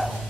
well.